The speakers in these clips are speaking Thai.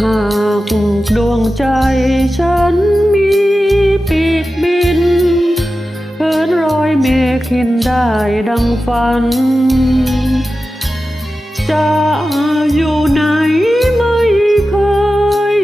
หากดวงใจฉันมีปีกบินเหินรอยเมฆเห็นได้ดังฝัน จะอยู่ไหนไม่เคย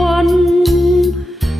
วัน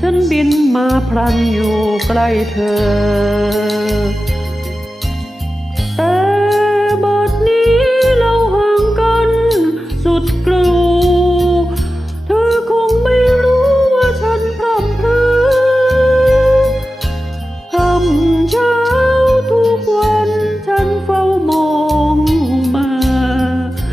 ฉันบินมาพลันอยู่ใกล้เธอ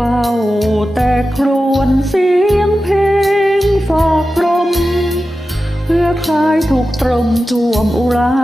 เฝ้าแต่ครวญเสียงเพลงฝากลมเพื่อคลายถูกตรมท่วมอุรา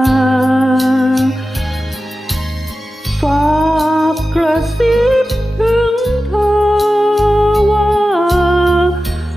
ฝากกระซิบถึงเธอว่า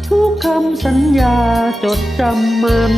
ทุกคำสัญญาจดจำมัน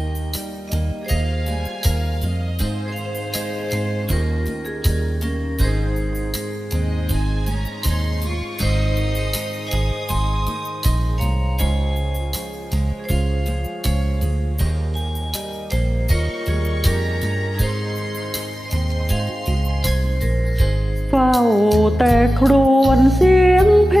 แต่ครวญเสียงเพล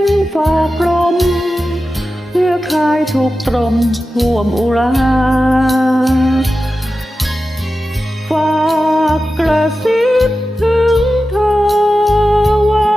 งฝากลมเพื่อคลายทุกตรมท่วมอุราฝากกระซิบถึงเธอว่า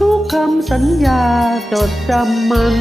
ทุกคำสัญญาจดจำมัน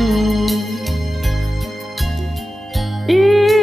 อี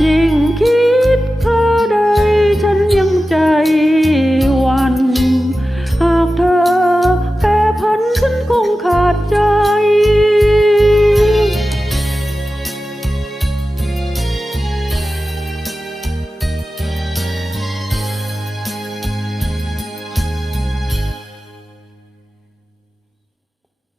ชูมั